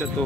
अच्छा तो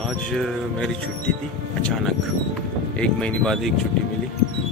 आज मेरी छुट्टी थी, अचानक। एक महीने बाद एक छुट्टी मिली।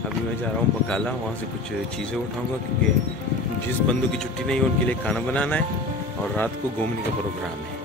अभी मैं जा रहा हूँ बकाला वहाँ से कुछ चीज़ें उठाऊँगा, क्योंकि जिस बंदों की छुट्टी नहीं है, उनके लिए खाना बनाना है, और रात को घूमने का प्रोग्राम है।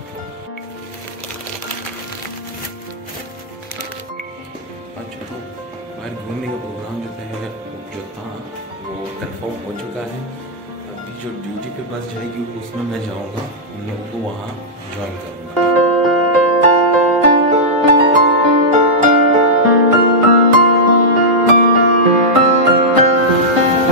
तो बाहर घूमने का प्रोग्राम जो है, जो था, वो कन्फर्म हो चुका है। अभी जो ड्यूटी पे बस जाएगी, उसमें मैं जाऊँगा। उन लोगों को वहाँ ज्वाइन करूँगा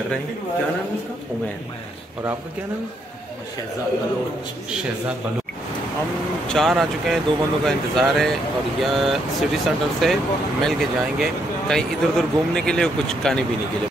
कर रहे हैं। क्या नाम है उसका? उमैर। और आपका क्या नाम? है शहजाद बलोच। शहजाद बलोच। हम चार आ चुके हैं दो बंदों का इंतज़ार है और यह सिटी सेंटर से मिल के जाएँगे। कहीं इधर उधर घूमने के लिए और कुछ खाने पीने के लिए।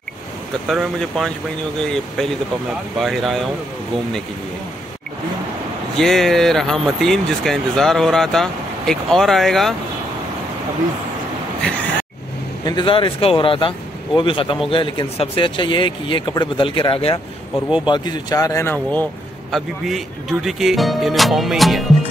कतर में मुझे पाँच महीने हो गए ये पहली दफ़ा मैं बाहर आया हूँ घूमने के लिए। ये रहा मतीन जिसका इंतज़ार हो रहा था। एक और आएगा। अभी। इंतज़ार इसका हो रहा था। वो भी ख़त्म हो गया, लेकिन सबसे अच्छा ये है कि ये कपड़े बदल के रह गया और वो बाकी जो चार है ना, वो अभी भी ड्यूटी के यूनिफॉर्म में ही है।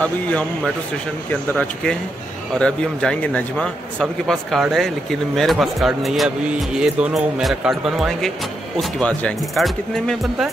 अभी हम मेट्रो स्टेशन के अंदर आ चुके हैं और अभी हम जाएँगे नजमा। सबके पास कार्ड है, लेकिन मेरे पास कार्ड नहीं है। अभी ये दोनों मेरा कार्ड बनवाएँगे। उसके बाद जाएँगे। कार्ड कितने में बनता है?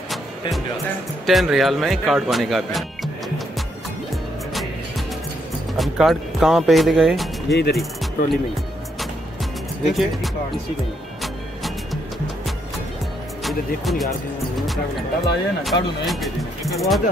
टेन रियाल में कार्ड बनेगा अभी। अभी कार्ड कहाँ पे दे गए? ये इधर ही ट्रॉली में देखिए। इसी इधर देखो यार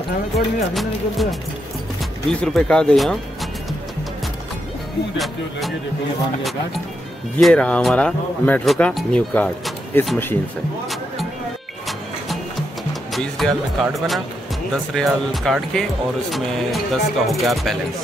हमें हमें बीस रुपए का गए यहाँ ये रहा हमारा मेट्रो का न्यू कार्ड इस मशीन से। बीस रियाल में कार्ड बना, दस रियाल कार्ड के और उसमें दस का हो गया बैलेंस।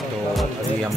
तो अभी हम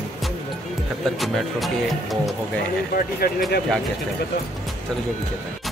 इकहत्तर की मेट्रो के वो हो गए हैं। क्या कहते हैं? चलो जो भी कहते हैं।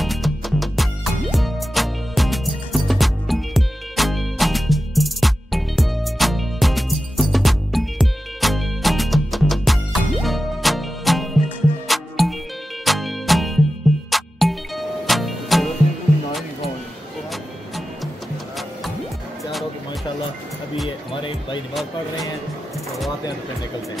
अभी हमारे भाई नमाज़ पढ़ रहे हैं तो वहाँ पे हैं तो फिर निकलते हैं।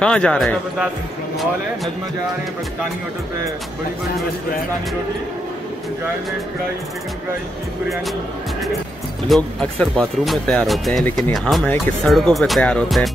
कहाँ जा रहे हैं? माहौल है नजमा जा रहे हैं पाकिस्तानी होटल पे बड़ी बड़ी पाकिस्तानी रोटी चीज़ बिरयानी लोग अक्सर बाथरूम में तैयार होते हैं लेकिन ये हम हैं कि सड़कों पे तैयार होते हैं।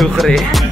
lucre.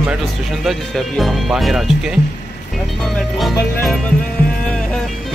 मेट्रो स्टेशन था जिससे अभी हम बाहर आ चुके हैं।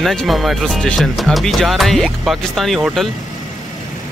Najma metro station. अभी जा रहे हैं एक पाकिस्तानी होटल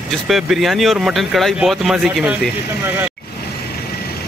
जिसपे बिरयानी और मटन कढ़ाई बहुत मज़े की मिलती है।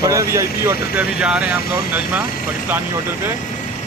बड़े वीआईपी होटल पे अभी जा रहे हैं हम लोग नजमा पाकिस्तानी होटल पे।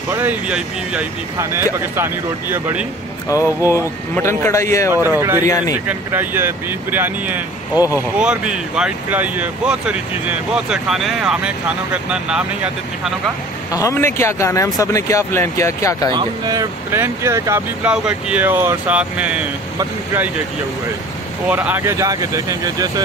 बड़े वीआईपी वीआईपी खाने पाकिस्तानी रोटी है बड़ी। और वो मटन कढ़ाई है और बिरयानी। चिकन कढ़ाई है बीफ बिरयानी है। ओहो और भी वाइट कढ़ाई है बहुत सारी चीज़ें हैं बहुत सारे खाने हैं। हमें खानों का इतना नाम नहीं आता इतने खानों का। हमने क्या खाना है? हम सबने क्या प्लान किया? क्या खाएँगे? हमने प्लान किया है काबली पुलाव का किया है और साथ में मटन कढ़ाई का किया हुआ है। और आगे जाके देखेंगे जैसे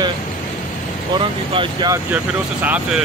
औरों की ख्वाहिश क्या है फिर उस हिसाब से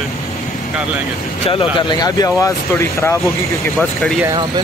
कर लेंगे। चलो कर लेंगे। अभी आवाज़ थोड़ी ख़राब होगी क्योंकि बस खड़ी है यहाँ पे।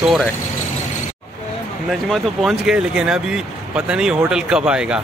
शोर है। नजमा तो पहुँच गए लेकिन अभी पता नहीं होटल कब आएगा।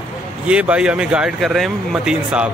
ये भाई हमें गाइड कर रहे हैं मतीन साहब।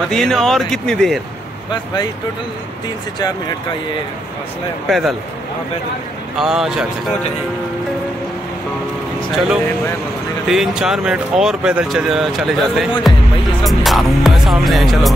मतीन और कितनी देर? बस भाई टोटल तीन से चार मिनट का ये फासला है पैदल? हाँ अच्छा अच्छा अच्छा। चलो तीन चार मिनट और पैदल चले जाते हैं। सामने है, चलो।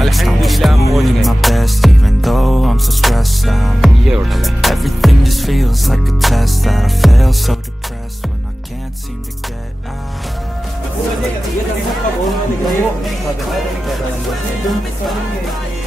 अल्हम्दुलिल्लाह, पहुँच गए। ये होटल है। Gracias.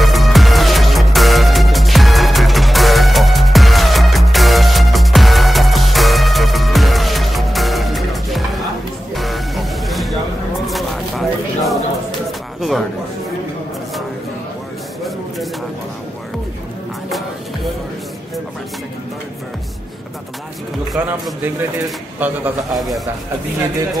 जो खाना आप लोग देख रहे थे ताज़ा ताज़ा आ गया था। अभी ये देखो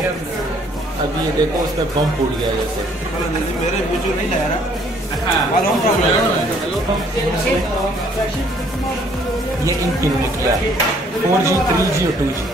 अभी ये देखो उसमें बम फूट गया जैसे। मेरे मुझे नहीं लग रहा। ये इनकी निकला है। फोर जी थ्री जी और टू जी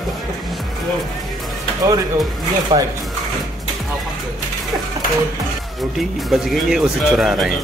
और ये फाइव जी रोटी बच गई है उसे चुरा रहे हैं।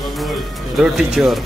रोटी चोर।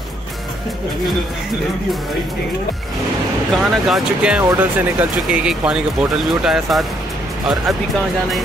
खाना खा चुके हैं होटल से निकल चुके हैं एक एक पानी का बोतल भी उठाया साथ। और अभी कहाँ जाना है?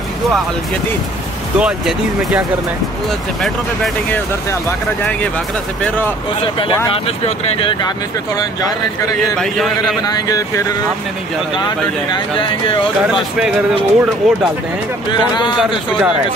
अभी दो अल जदीद दो जदीद में क्या करना है? उधर से मेट्रो पे बैठेंगे उधर से अलबाकरा जाएँगे बाकरा से फिर उससे पहले गार्निश पे उतरेंगे गार्निश पे थोड़ा एंजॉयमेंट करेंगे वगैरह बनाएँगे फिर हमने नहीं जाएँगे। जाएँगे और कार्निश पे अगर वोट वोट डालते हैं कौन कौन कार्निश पे जा रहा है?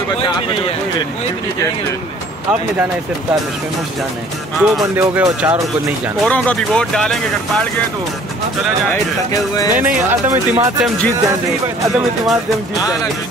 आपने जाना है सिर्फ़ कार्निश पे मुझे जाना है। दो बंदे हो गए और चारों को नहीं जाना। औरों का भी वोट डालेंगे अगर पाड़ गए तो चले जाएँगे। थके हुए नहीं नहीं अदम इतमाद से हम जीत जाएँगे। अदम इतमाद से हम जीत हाँ, जाएँगे।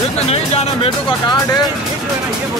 हैं तो नहीं जाना मेट्रो का कार्ड है।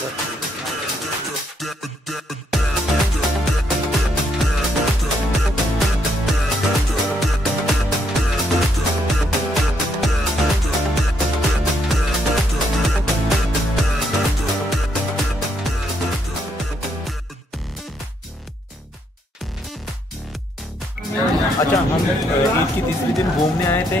अच्छा हम ईद की तीसरे दिन घूमने आए थे,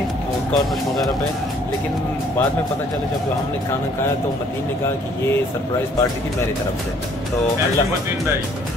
कॉर्नश वगैरह पे, लेकिन बाद में पता चला जब हमने खाना खाया तो मदीन ने कहा कि ये सरप्राइज़ पार्टी थी मेरी तरफ़ से। तो अल्लाह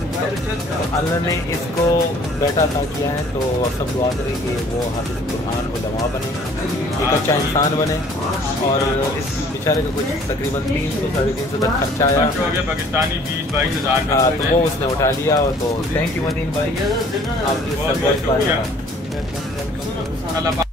अल्लाह ने इसको बेटा अता किया है तो सब दुआ करें कि वो हाफिज कुरान उलमा बने एक अच्छा इंसान बने। और इस बेचारे का कुछ तकरीबन तीन सौ साढ़े तीन सौ तक खर्चा आया। हो गया पाकिस्तानी बीस बाईस हज़ार हाँ, तो वो उसने उठा लिया और तो थैंक यू मदीन भाई। आपकी बहुत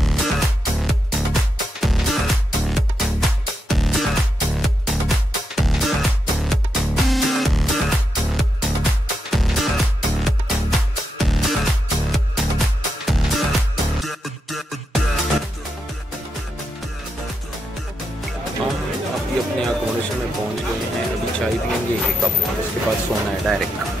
हम अभी अपने अकोमोडेशन में पहुँच गए हैं, अभी चाय पियेंगे, एक कप उसके बाद सोना है डायरेक्ट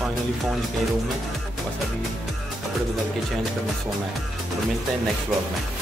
फाइनली पहुँच गए रूम में, बस अभी कपड़े बदल के चेंज करना सोना है। तो मिलते हैं नेक्स्ट ब्लॉग में।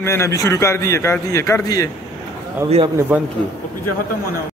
मैंने अभी शुरू कर दिए कर दिए कर दिए अभी आपने बंद की तो पीछे खत्म होना।